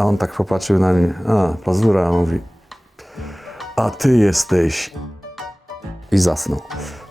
A on tak popatrzył na mnie, a, pazura, mówi, a ty jesteś. I zasnął.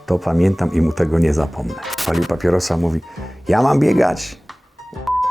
To pamiętam i mu tego nie zapomnę. Palił papierosa, mówi, ja mam biegać.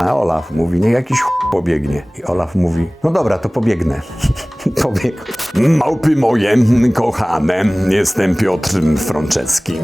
A Olaf mówi, nie jakiś ch... pobiegnie. I Olaf mówi, no dobra, to pobiegnę. Pobiegł. Małpy moje, kochane, jestem Piotr Frączewski.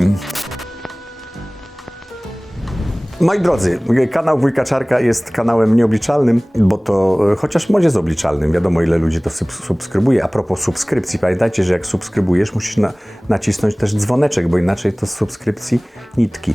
Moi drodzy, kanał Wujka Czarka jest kanałem nieobliczalnym, bo to, e, chociaż może jest obliczalnym, wiadomo ile ludzi to sub- subskrybuje. A propos subskrypcji, pamiętajcie, że jak subskrybujesz, musisz na, nacisnąć też dzwoneczek, bo inaczej to z subskrypcji nitki.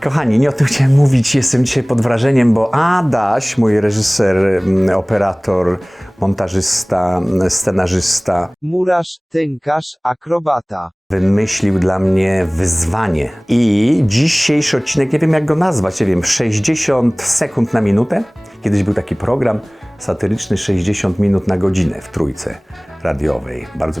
Kochani, nie o tym chciałem mówić, jestem dzisiaj pod wrażeniem, bo Adaś, mój reżyser, mm, operator, montażysta, mm, scenarzysta, Murarz, tynkarz, akrobata. Wymyślił dla mnie wyzwanie. I dzisiejszy odcinek, nie wiem jak go nazwać, nie wiem, 60 sekund na minutę. Kiedyś był taki program satyryczny 60 minut na godzinę w trójce radiowej. Bardzo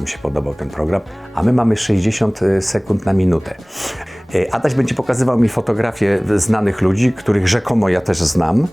mi się podobał ten program, a my mamy 60 sekund na minutę. E, Adaś będzie pokazywał mi fotografie znanych ludzi, których rzekomo ja też znam.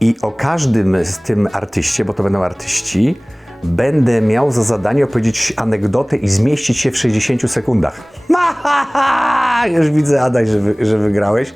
I o każdym z tym artyście, bo to będą artyści, będę miał za zadanie opowiedzieć anegdotę i zmieścić się w 60 sekundach. Już widzę, Adaś, że, wy, że wygrałeś,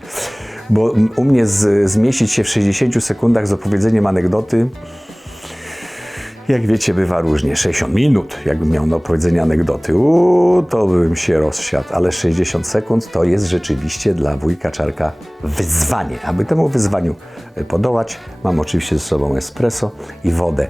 bo u mnie z, zmieścić się w 60 sekundach z opowiedzeniem anegdoty, jak wiecie, bywa różnie. 60 minut, jakbym miał na opowiedzenie anegdoty, to bym się rozsiadł, ale 60 sekund to jest rzeczywiście dla wujka Czarka wyzwanie. Aby temu wyzwaniu y, podołać, mam oczywiście ze sobą espresso i wodę.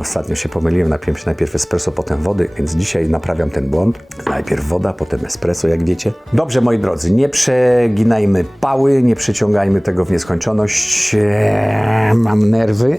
Ostatnio się pomyliłem, napiłem się najpierw espresso, potem wody, więc dzisiaj naprawiam ten błąd. Najpierw woda, potem espresso, jak wiecie. Dobrze, moi drodzy, nie przeginajmy pały, nie przyciągajmy tego w nieskończoność. Eee, Mam nerwy.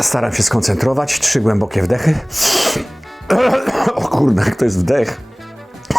Staram się skoncentrować. Trzy głębokie wdechy. O kurde, jak to jest wdech.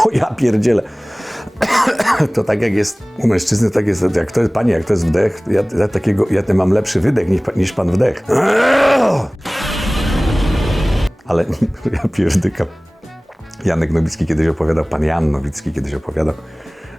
O ja pierdzielę. To tak jak jest u mężczyzny, tak jest, jak to jest, panie, jak to jest wdech, ja, ja takiego, ja ten mam lepszy wydech niż, niż pan wdech. Ale ja pierdykam. Janek Nowicki kiedyś opowiadał, pan Jan Nowicki kiedyś opowiadał,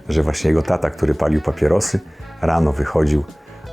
że właśnie jego tata, który palił papierosy, rano wychodził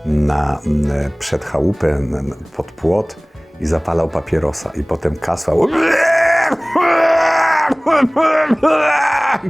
na, m, przed chałupę pod płot i zapalał papierosa i potem kasłał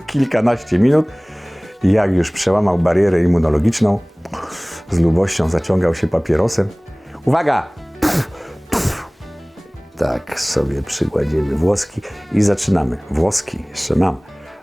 kilkanaście minut i jak już przełamał barierę immunologiczną, z lubością zaciągał się papierosem. Uwaga! Tak sobie przygładzimy włoski i zaczynamy. Włoski jeszcze mam.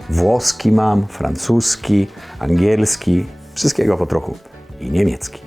Włoski mam, francuski, angielski, wszystkiego po trochu. I niemiecki.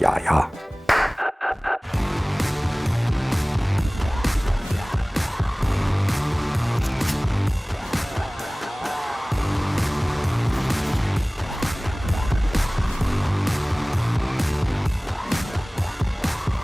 Ja, ja.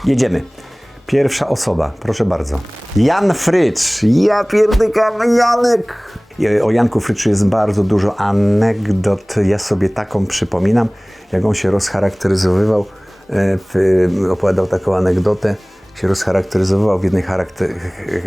Jedziemy. Pierwsza osoba, proszę bardzo. Jan Frycz. Ja pierdykam Janek. O Janku Fryczu jest bardzo dużo anegdot. Ja sobie taką przypominam, jak on się rozcharakteryzowywał. e, w- Opowiadał taką anegdotę. Się rozcharakteryzował w jednej charakter...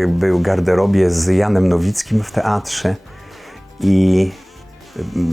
był garderobie z Janem Nowickim w teatrze i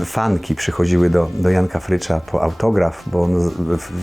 fanki przychodziły do, do Janka Frycza po autograf, bo on,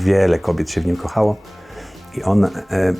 wiele kobiet się w nim kochało. I on e, e,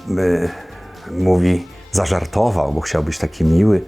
mówi, zażartował, bo chciał być taki miły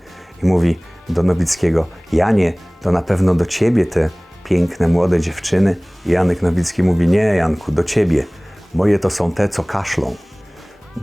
i mówi do Nowickiego, Janie, to na pewno do ciebie te piękne, młode dziewczyny. I Janek Nowicki mówi, nie Janku, do ciebie. Moje to są te, co kaszlą.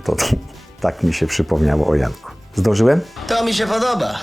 To, tak mi się przypomniało o Janku. Zdążyłem? To mi się podoba.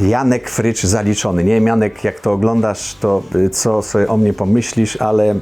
Janek Frycz zaliczony. Nie wiem, Janek, jak to oglądasz, to y, co sobie o mnie pomyślisz, ale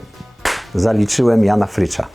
zaliczyłem Jana Frycza.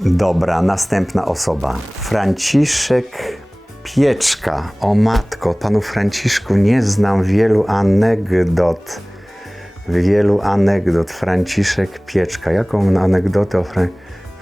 Dobra, następna osoba. Franciszek Pieczka. O matko, panu Franciszku nie znam wielu anegdot. Wielu anegdot. Franciszek Pieczka. Jaką anegdotę o Fran...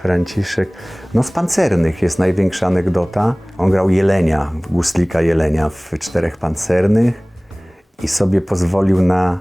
Franciszek? No z pancernych jest największa anegdota. On grał Jelenia, Guslika Jelenia w Czterech Pancernych i sobie pozwolił na,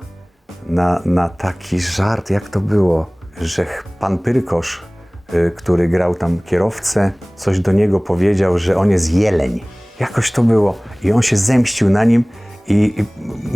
na, na taki żart, jak to było, że pan Pyrkosz, y, który grał tam kierowcę, coś do niego powiedział, że on jest jeleń. Jakoś to było. I on się zemścił na nim i, i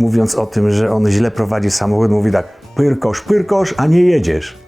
mówiąc o tym, że on źle prowadzi samochód, mówi tak, Pyrkosz, Pyrkosz, a nie jedziesz.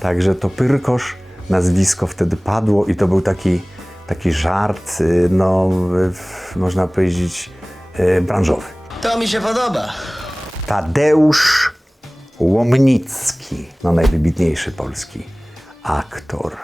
Także to Pyrkosz, nazwisko wtedy padło i to był taki, taki żart, y, no, y, można powiedzieć, y, branżowy. To mi się podoba. Tadeusz Łomnicki, no najwybitniejszy polski aktor.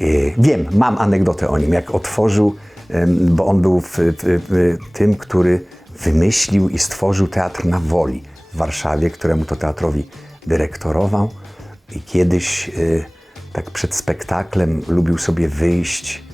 Y, Wiem, mam anegdotę o nim, jak otworzył, bo on był w, w, w, tym, który wymyślił i stworzył teatr na Woli w Warszawie, któremu to teatrowi dyrektorował. I kiedyś y, tak przed spektaklem lubił sobie wyjść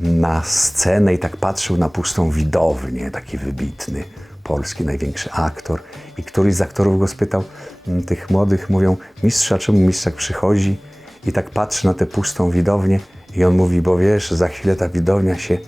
na scenę i tak patrzył na pustą widownię, taki wybitny polski, największy aktor. I któryś z aktorów go spytał, m, tych młodych, mówią, mistrza, czemu mistrz tak przychodzi i tak patrzy na tę pustą widownię i on mówi, bo wiesz, za chwilę ta widownia się,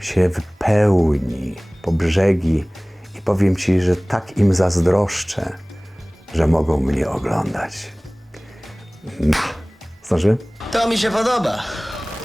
się wypełni po brzegi i powiem ci, że tak im zazdroszczę, że mogą mnie oglądać. No. Zdążyłem? To mi się podoba.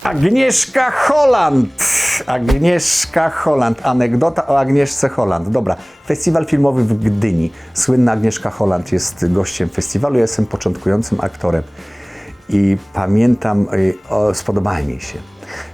Agnieszka Holland. Agnieszka Holland. Anegdota o Agnieszce Holland. Dobra. Festiwal filmowy w Gdyni. Słynna Agnieszka Holland jest gościem festiwalu. Ja jestem początkującym aktorem. I pamiętam, y, o, spodobała mi się.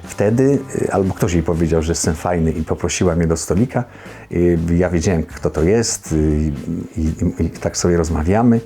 Wtedy, y, albo ktoś jej powiedział, że jestem fajny i poprosiła mnie do stolika. Y, Ja wiedziałem, kto to jest i, i, i tak sobie rozmawiamy.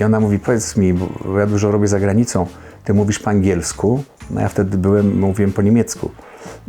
I ona mówi, powiedz mi, bo ja dużo robię za granicą, ty mówisz po angielsku? No ja wtedy byłem, mówiłem po niemiecku.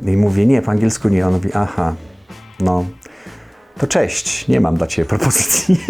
I mówię, nie, po angielsku nie. Ona mówi, aha, no, to cześć, nie mam dla ciebie propozycji.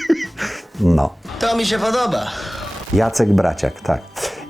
no. To mi się podoba. Jacek Braciak, tak.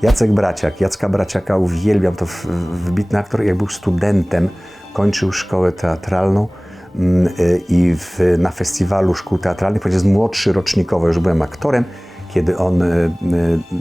Jacek Braciak. Jacka Braciaka uwielbiam, to wybitny aktor. Jak był studentem, kończył szkołę teatralną mm, y, i w, na festiwalu szkół teatralnych, ponieważ jest młodszy rocznikowo, już byłem aktorem, kiedy on y,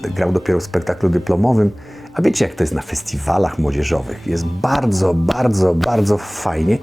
y, grał dopiero w spektaklu dyplomowym. A wiecie, jak to jest na festiwalach młodzieżowych? Jest bardzo, bardzo, bardzo fajnie.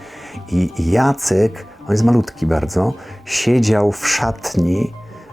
I Jacek, on jest malutki bardzo, siedział w szatni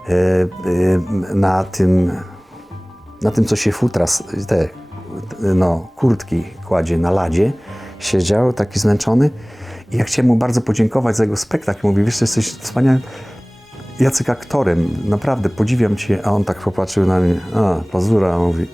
y, y, na tym na tym, co się futra, te no, kurtki kładzie na ladzie, siedział taki zmęczony i ja chciałem mu bardzo podziękować za jego spektakl. Mówi, wiesz, jesteś wspaniałym Jacek aktorem, naprawdę podziwiam cię, a on tak popatrzył na mnie, a, pazura, mówi,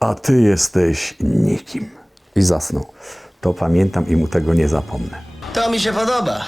a ty jesteś nikim. I zasnął. To pamiętam i mu tego nie zapomnę. To mi się podoba.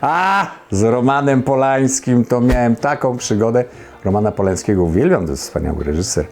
A, z Romanem Polańskim to miałem taką przygodę. Romana Polańskiego uwielbiam, to jest wspaniały reżyser.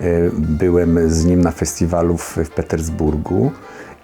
E, Byłem z nim na festiwalu w, w Petersburgu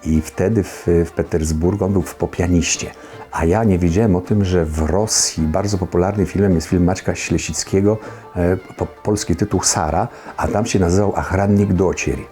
i wtedy w, w Petersburgu on był w Popianiście. A ja nie wiedziałem o tym, że w Rosji bardzo popularnym filmem jest film Maćka Ślesickiego, e, po, polski tytuł Sara, a tam się nazywał Achrannik Docieri.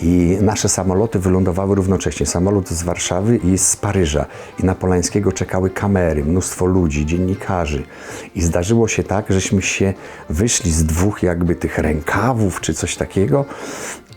I nasze samoloty wylądowały równocześnie. Samolot z Warszawy i z Paryża. I na Polańskiego czekały kamery, mnóstwo ludzi, dziennikarzy. I zdarzyło się tak, żeśmy się wyszli z dwóch jakby tych rękawów czy coś takiego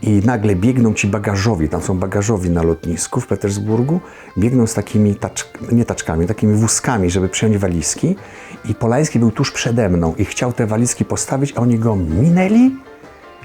i nagle biegną ci bagażowi, tam są bagażowi na lotnisku w Petersburgu, biegną z takimi, tacz, nie taczkami, takimi wózkami, żeby przejąć walizki i Polański był tuż przede mną i chciał te walizki postawić, a oni go minęli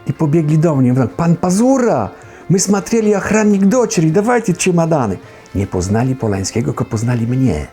i pobiegli do mnie. Mówią, pan Pazura, my smatreli ochrannik docieri, dawajcie czemodany. Nie poznali Polańskiego, tylko poznali mnie.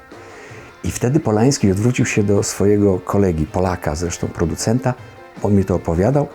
I wtedy Polański odwrócił się do swojego kolegi, Polaka zresztą, producenta, on mi to opowiadał,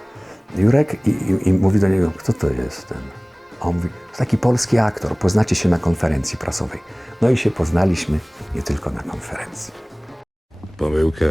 Jurek, i, i, i mówi do niego, kto to jest ten? A on mówi, to taki polski aktor, poznacie się na konferencji prasowej. No i się poznaliśmy nie tylko na konferencji. Pomyłka.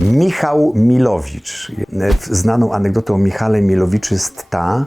Michał Milowicz. Znaną anegdotą o Michale Milowiczu jest ta,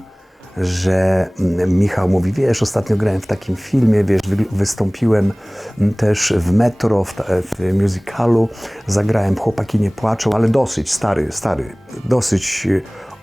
że mm, Michał mówi, wiesz, ostatnio grałem w takim filmie, wiesz, wy- wystąpiłem mm, też w metro, w, w musicalu, zagrałem Chłopaki nie płaczą, ale dosyć, stary, stary, dosyć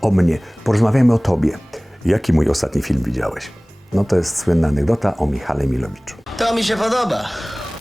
o mnie. Porozmawiamy o tobie. Jaki mój ostatni film widziałeś? No to jest słynna anegdota o Michale Milowiczu. To mi się podoba.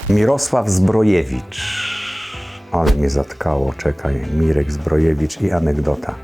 Mirosław Zbrojewicz. Ale mnie zatkało, czekaj. Mirek Zbrojewicz i anegdota.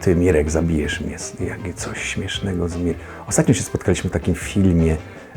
Ty, Mirek, zabijesz mnie. Jakie coś śmiesznego z Mir... Ostatnio się spotkaliśmy w takim filmie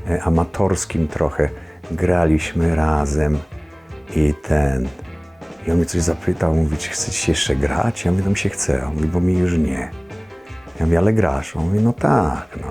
e, amatorskim trochę. Graliśmy razem i ten... I on mnie coś zapytał, mówi, czy chcesz jeszcze grać? Ja mówię, no się chce. On mówi, bo mi już nie. Ja mówię, ale grasz? On mówi, no tak, no.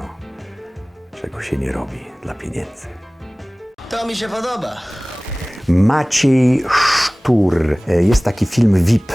Czego się nie robi dla pieniędzy. To mi się podoba. Maciej Sztur. E, Jest taki film VIP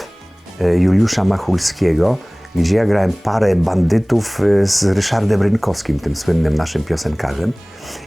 e, Juliusza Machulskiego, gdzie ja grałem parę bandytów y, z Ryszardem Rynkowskim, tym słynnym naszym piosenkarzem.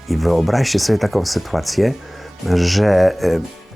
I wyobraźcie sobie taką sytuację, że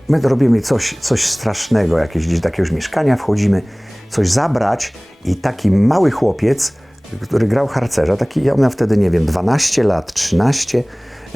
my robimy coś, coś strasznego, jakieś gdzieś do jakiegoś mieszkania, wchodzimy, coś zabrać i taki mały chłopiec, który grał harcerza, taki, ja miał wtedy, nie wiem, 12 lat, 13,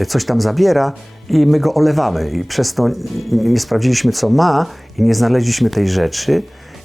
coś tam zabiera i my go olewamy. I przez to nie sprawdziliśmy, co ma i nie znaleźliśmy tej rzeczy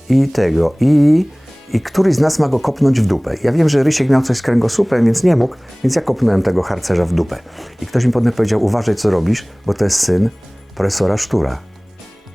i tego. I, I któryś z nas ma go kopnąć w dupę. Ja wiem, że Rysiek miał coś z kręgosłupem, więc nie mógł, więc ja kopnąłem tego harcerza w dupę. I ktoś mi potem powiedział, uważaj, co robisz, bo to jest syn profesora Sztura,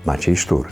Maciej Sztur,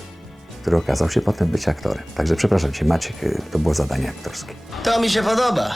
który okazał się potem być aktorem. Także przepraszam cię, Maciek, y, to było zadanie aktorskie. To mi się podoba.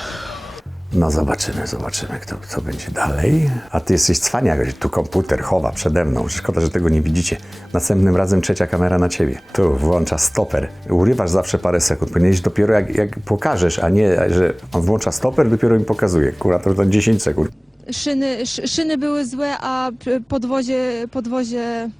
No zobaczymy, zobaczymy, kto, co będzie dalej. A ty jesteś cwaniak, że tu komputer chowa przede mną. Szkoda, że tego nie widzicie. Następnym razem trzecia kamera na ciebie. Tu włącza stoper. Urywasz zawsze parę sekund. Powinieneś dopiero jak, jak pokażesz, a nie, że on włącza stoper, dopiero mi pokazuje. Kurwa, to, to 10 sekund. Szyny, sz, szyny były złe, a podwozie, podwozie,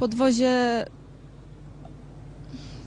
podwozie,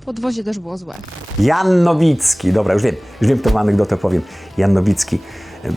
podwozie też było złe. Jan Nowicki, dobra, już wiem, już wiem, tą anegdotę powiem. Jan Nowicki,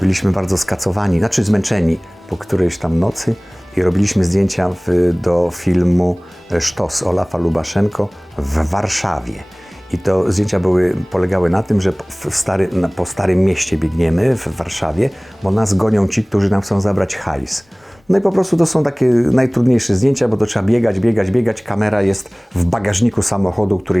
byliśmy bardzo skacowani, znaczy zmęczeni po którejś tam nocy i robiliśmy zdjęcia w, do filmu Sztos Olafa Lubaszenko w Warszawie. I to zdjęcia były, polegały na tym, że stary, po Starym Mieście biegniemy w Warszawie, bo nas gonią ci, którzy nam chcą zabrać hajs. No i po prostu to są takie najtrudniejsze zdjęcia, bo to trzeba biegać, biegać, biegać. Kamera jest w bagażniku samochodu, który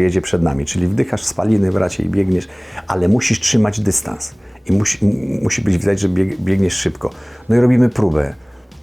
jedzie przed nami. Czyli wdychasz spaliny, bracie, i biegniesz, ale musisz trzymać dystans. I musi, musi być widać, że bieg, biegniesz szybko. No i robimy próbę.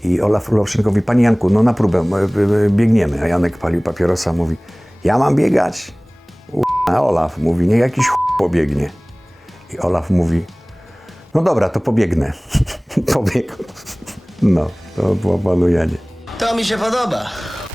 I Olaf Lubaszenko mówi, Panie Janku, no na próbę, biegniemy. A Janek palił papierosa, mówi, ja mam biegać? A Olaf mówi, nie jakiś ch... pobiegnie. I Olaf mówi, no dobra, to pobiegnę. Pobiegł. No, to było balujanie. To mi się podoba.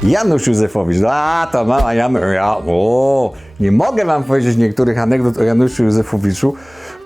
Janusz Józefowicz, a to mama Janusz, ja, o, nie mogę wam powiedzieć niektórych anegdot o Januszu Józefowiczu,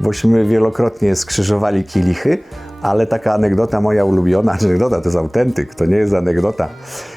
bośmy wielokrotnie skrzyżowali kielichy, ale taka anegdota moja ulubiona, anegdota to jest autentyk, to nie jest anegdota.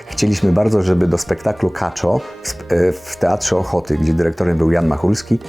Chcieliśmy bardzo, żeby do spektaklu Kaczo e, w Teatrze Ochoty, gdzie dyrektorem był Jan Machulski, e,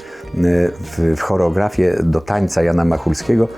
w, choreografię do tańca Jana Machulskiego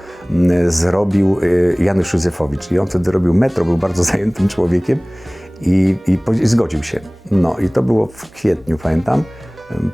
zrobił e, Janusz Józefowicz. I on wtedy robił metro, był bardzo zajętym człowiekiem i, i zgodził się. No i to było w kwietniu, pamiętam.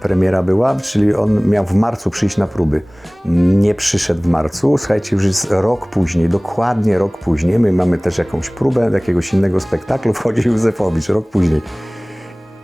Premiera była, czyli on miał w marcu przyjść na próby. Nie przyszedł w marcu. Słuchajcie, już jest rok później, dokładnie rok później. My mamy też jakąś próbę jakiegoś innego spektaklu. Wchodzi Józefowicz rok później.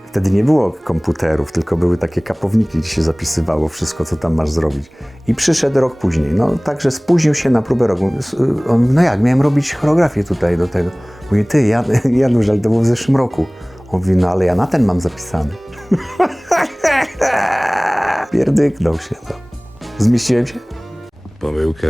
Wtedy nie było komputerów, tylko były takie kapowniki, gdzie się zapisywało wszystko, co tam masz zrobić. I przyszedł rok później. No, także spóźnił się na próbę roku. S- On, no jak, miałem robić choreografię tutaj do tego. Mówi, ty, Jan, Janusz, ale to było w zeszłym roku. On mówi, no ale ja na ten mam zapisany. Pierdyknął się, no. Zmieściłem się? Pomyłka.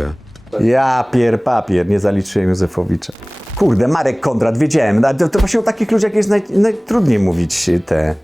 Ja pier papier, nie zaliczyłem Józefowicza. Kurde, Marek Kondrat, wiedziałem. A To, to właśnie o takich ludziach jest naj, najtrudniej mówić te e,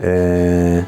e,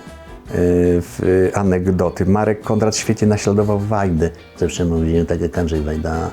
w, anegdoty. Marek Kondrat świetnie naśladował Wajdę. Zawsze mówiłem tak jak Andrzej Wajda.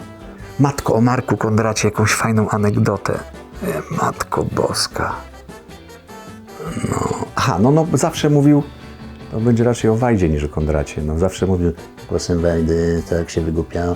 Matko, o Marku Kondracie jakąś fajną anegdotę. E, Matko Boska. No, aha, no, no zawsze mówił, to będzie raczej o Wajdzie niż o Kondracie. No, zawsze mówił głosem Wajdy, tak się wygłupiał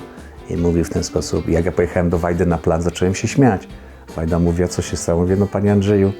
i mówił w ten sposób. Jak ja pojechałem do Wajdy na plan, zacząłem się śmiać. Wajda mówi, a co się stało? Mówię, no panie Andrzeju,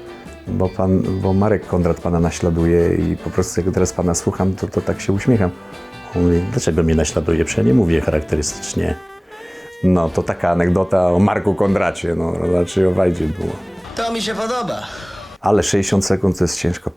bo, pan, bo Marek Kondrat pana naśladuje i po prostu jak teraz pana słucham, to, to tak się uśmiecham. On mówi, dlaczego mnie naśladuje? Przecież ja nie mówię charakterystycznie. No, to taka anegdota o Marku Kondracie, no, raczej o Wajdzie było. To mi się podoba. Ale 60 sekund to jest ciężko.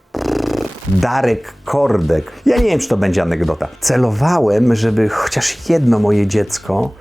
Darek Kordek. Ja nie wiem, czy to będzie anegdota. Celowałem, żeby chociaż jedno moje dziecko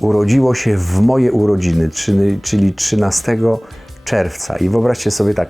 urodziło się w moje urodziny, czyli, czyli 13 czerwca. I wyobraźcie sobie tak,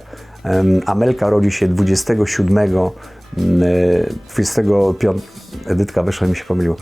Amelka rodzi się 27, em, e, 25, Edytka weszła mi się pomyliło,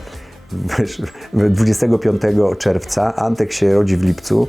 25 czerwca, Antek się rodzi w lipcu,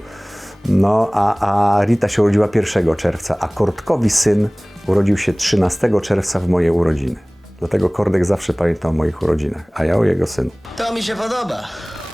no a, a Rita się urodziła 1 czerwca, a Kordkowi syn urodził się 13 czerwca w moje urodziny. Dlatego Kordek zawsze pamiętał o moich urodzinach, a ja o jego synu. To mi się podoba.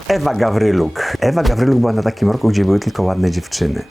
Ewa Gawryluk. Ewa Gawryluk była na takim roku, gdzie były tylko ładne dziewczyny.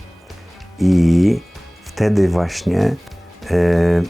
I wtedy właśnie e,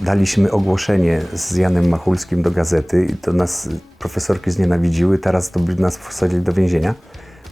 daliśmy ogłoszenie z Janem Machulskim do gazety i to nas profesorki znienawidziły, teraz to by nas wsadzili do więzienia.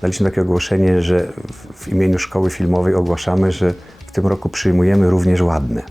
Daliśmy takie ogłoszenie, że w imieniu szkoły filmowej ogłaszamy, że w tym roku przyjmujemy również ładne.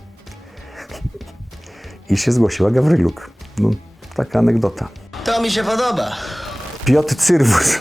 I się zgłosiła Gawryluk. No, taka anegdota. To mi się podoba. Piotr Cyrwus.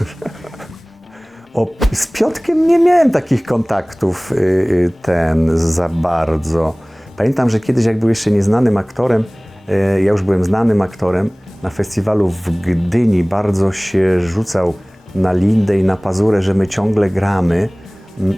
O, z Piotkiem nie miałem takich kontaktów y, y, ten za bardzo. Pamiętam, że kiedyś jak był jeszcze nieznanym aktorem, y, ja już byłem znanym aktorem, na festiwalu w Gdyni bardzo się rzucał na lindę i na pazurę, że my ciągle gramy,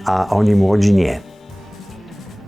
a oni młodzi nie.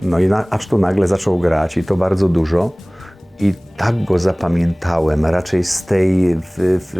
No i na, aż tu nagle zaczął grać i to bardzo dużo. I tak go zapamiętałem, raczej z tej,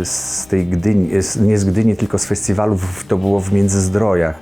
z tej Gdyni, nie z Gdyni, tylko z festiwalu, to było w Międzyzdrojach.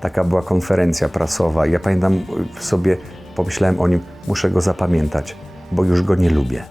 Taka była konferencja prasowa. Ja pamiętam sobie, pomyślałem o nim, muszę go zapamiętać, bo już go nie lubię.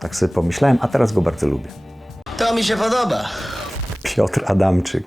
Tak sobie pomyślałem, a teraz go bardzo lubię. To mi się podoba. Piotr Adamczyk.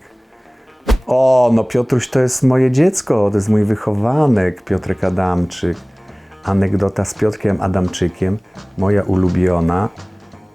O, no Piotruś to jest moje dziecko, to jest mój wychowanek, Piotrek Adamczyk. Anegdota z Piotrkiem Adamczykiem, moja ulubiona.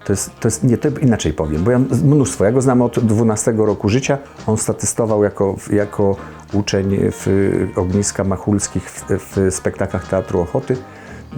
To jest, to jest, nie, to inaczej powiem, bo ja mnóstwo, ja go znam od 12 roku życia, on statystował jako, jako uczeń w Ogniska Machulskich w, w spektaklach Teatru Ochoty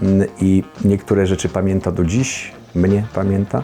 Mm, i niektóre rzeczy pamięta do dziś, mnie pamięta,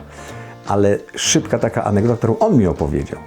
ale szybka taka anegdota, którą on mi opowiedział.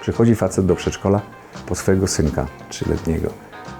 Przychodzi facet do przedszkola po swojego synka trzyletniego.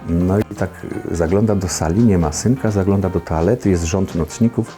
No i tak zagląda do sali, nie ma synka, zagląda do toalety, jest rząd nocników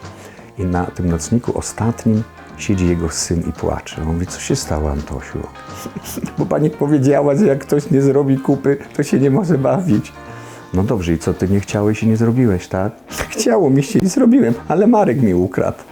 i na tym nocniku ostatnim siedzi jego syn i płacze. On mówi, co się stało Antosiu? Bo pani powiedziała, że jak ktoś nie zrobi kupy, to się nie może bawić. No dobrze, i co, ty nie chciałeś i nie zrobiłeś, tak? Chciało mi się i zrobiłem, ale Marek mi ukradł.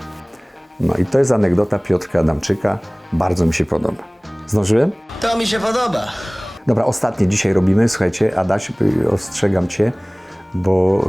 No i to jest anegdota Piotrka Adamczyka. Bardzo mi się podoba. Zdążyłem? To mi się podoba. Dobra, ostatnie dzisiaj robimy. Słuchajcie, Adaś, ostrzegam Cię, bo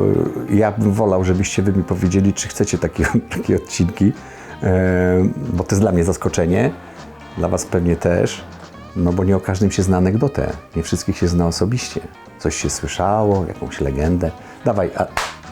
y, ja bym wolał, żebyście Wy mi powiedzieli, czy chcecie takie, takie odcinki, e, bo to jest dla mnie zaskoczenie, dla Was pewnie też, no bo nie o każdym się zna anegdotę, nie wszystkich się zna osobiście. Coś się słyszało, jakąś legendę. Dawaj,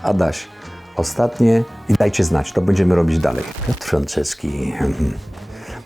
Adaś, ostatnie i dajcie znać, to będziemy robić dalej. Piotr Franceski.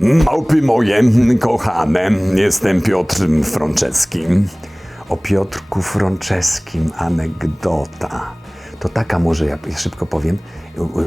Małpy moje, kochane, jestem Piotr Franceski. O Piotrku Franceskim anegdota. To taka może, ja szybko powiem,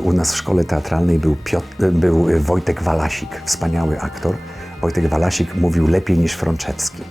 u, nas w szkole teatralnej był, Piotr, był Wojtek Walasik, wspaniały aktor. Wojtek Walasik mówił lepiej niż Franceski.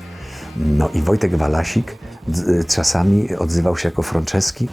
No i Wojtek Walasik czasami odzywał się jako Franceski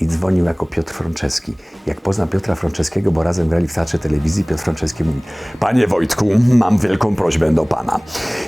i dzwonił jako Piotr Franceski. Jak pozna Piotra Franceskiego, bo razem grali w teatrze telewizji, Piotr Franceski mówi Panie Wojtku, mam wielką prośbę do Pana.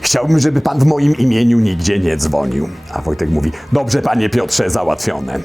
Chciałbym, żeby Pan w moim imieniu nigdzie nie dzwonił. A Wojtek mówi, dobrze Panie Piotrze, załatwione.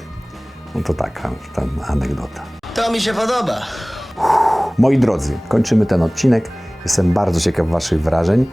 No to taka tam anegdota. To mi się podoba. Moi drodzy, kończymy ten odcinek. Jestem bardzo ciekaw Waszych wrażeń.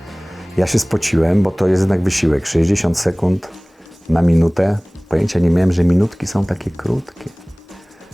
Ja się spociłem, bo to jest jednak wysiłek. 60 sekund na minutę. Pojęcia nie miałem, że minutki są takie krótkie.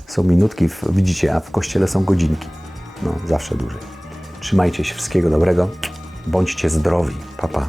Są minutki, w, widzicie, a w kościele są godzinki. No, zawsze dłużej. Trzymajcie się, wszystkiego dobrego. Bądźcie zdrowi. Pa, pa.